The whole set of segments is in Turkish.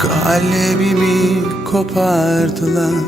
Kalbimi kopardılar.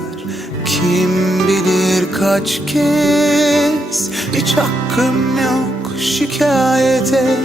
Kim bilir kaç kez? Hiç hakkım yok şikayete.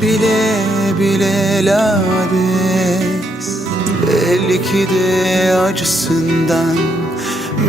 Bile bile lades Belki de acısından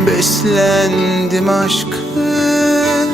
Beslendim aşkın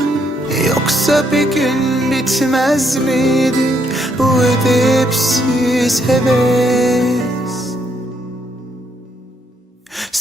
Yoksa bir gün bitmez miydi Bu edepsiz heves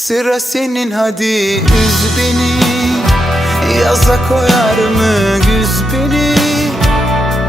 Sıra senin hadi üz beni. Yaza koyar mı güz beni?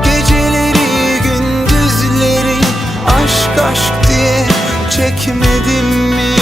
Geceleri gündüzleri Aşk aşk diye çekmedim mi?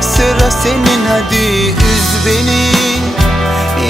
Sıra senin hadi üz beni.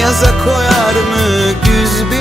Yaza koyar mı güz beni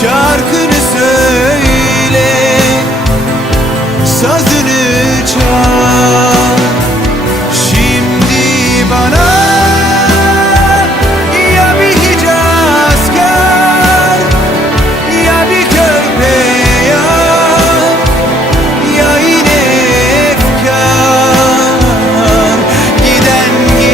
Şarkını söyle Sazını çal